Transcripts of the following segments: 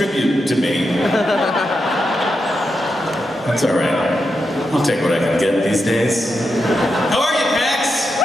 tribute to me. That's all right. I'll take what I can get these days. How are you, Pax?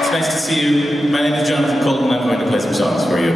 It's nice to see you. My name is Jonathan Coulton. I'm going to play some songs for you.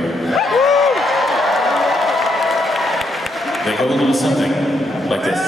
They go a little something like this.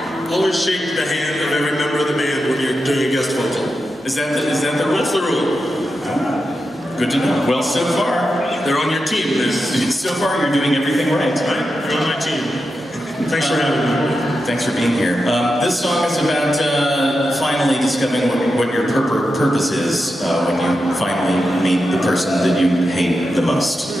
when you finally meet the person that you hate the most.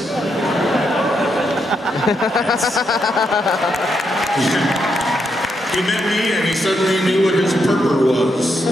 he met me and he suddenly knew what his purpose was.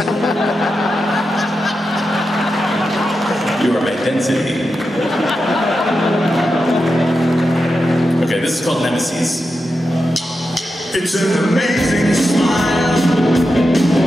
you are my density. Okay, this is called Nemeses. It's an amazing smile,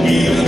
even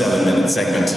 seven minute segment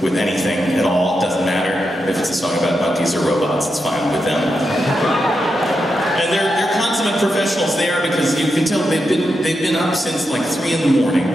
with anything at all, doesn't matter. If it's a song about monkeys or robots, it's fine with them. And they're, they're consummate professionals there because you can tell they've been, they've been up since like three in the morning.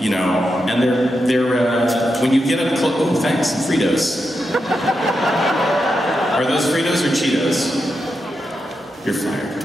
You know, and they're, they're uh, when you get up close, oh, thanks, Fritos. Are those Fritos or Cheetos? You're fired.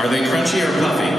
Are they crunchy or puffy?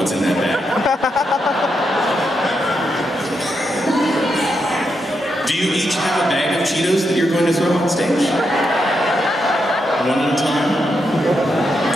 what's in that bag. Do you each have a bag of Cheetos that you're going to throw on stage? One at a time?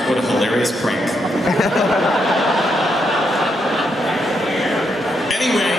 What a hilarious prank. anyway.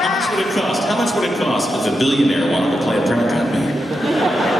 How much would it cost? How much would it cost if a billionaire wanted to play a prank on me?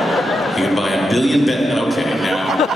You can buy a billion bet. Okay, now.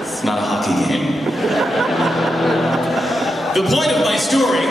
it's not a hockey game. the point of my story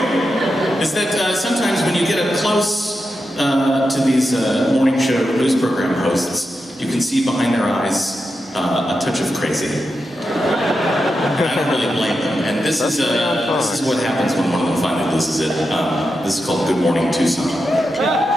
is that uh, sometimes when you get up close uh, to these uh, morning show news program hosts, you can see behind their eyes uh, a touch of crazy. I don't really blame them. And this is uh, this is what happens when one of them finally loses it. Um, this is called Good Morning Tucson.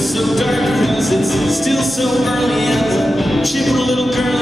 so dark because it's still so early and the chipper little girl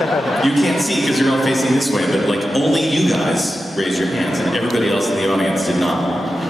you can't see because you're all facing this way, but like only you guys raised your hands and everybody else in the audience did not.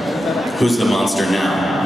Who's the monster now?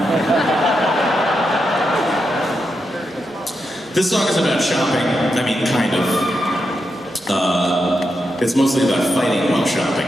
this song is about shopping. I mean, kind of. Uh, it's mostly about fighting while shopping.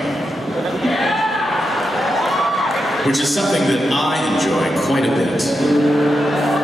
Which is something that I enjoy quite a bit.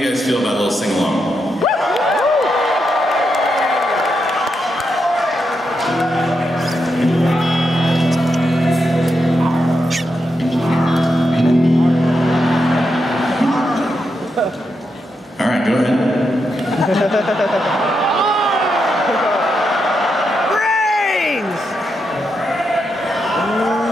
You guys feel about a little sing along?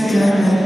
think I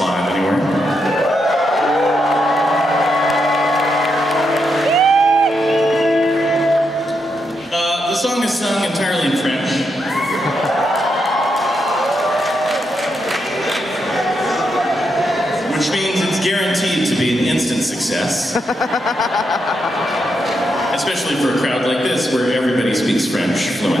especially for a crowd like this where everybody speaks French fluently.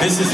this is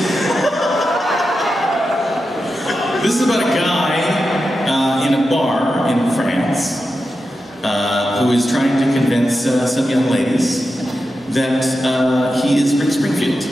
this is about a guy uh, in a bar in France uh, who is trying to convince uh, some young ladies that uh, he is Rick Springfield.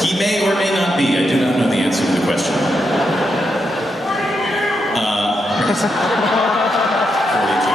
he may or may not be. I do not question. Uh, 42,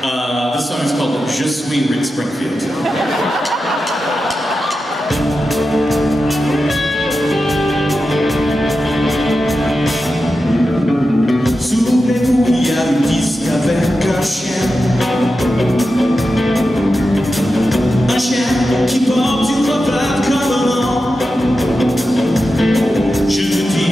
42. Uh, this song is called Je suis Rick Springfield.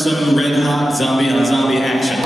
some red hot zombie on zombie action.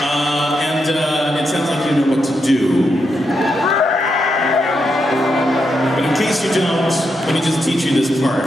Uh, and uh, it sounds like you know what to do. But in case you don't, let me just teach you this part.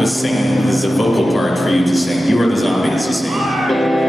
This singing, this is a vocal part for you to sing. You are the zombie to you sing.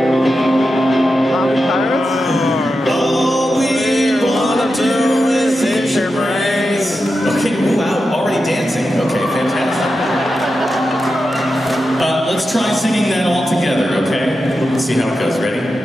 see how it goes. Ready?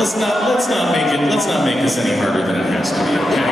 let's not let's not make it let's not make this any harder than it has to be. Okay.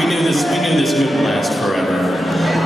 We knew this we knew this wouldn't last forever.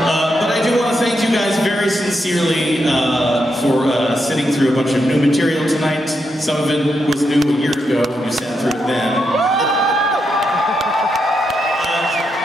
Uh, but I do want to thank you guys very sincerely uh, for uh, sitting through a bunch of new material tonight. Some of it was new a year ago when you sat through it then. Uh,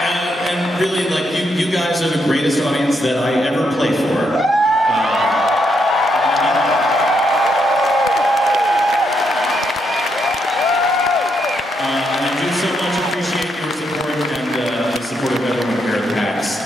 and, and really, like you, you guys are the greatest audience that I ever play for.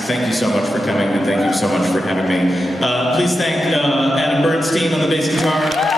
Thank you so much for coming, and thank you so much for having me. Uh, please thank uh, Adam Bernstein on the bass guitar.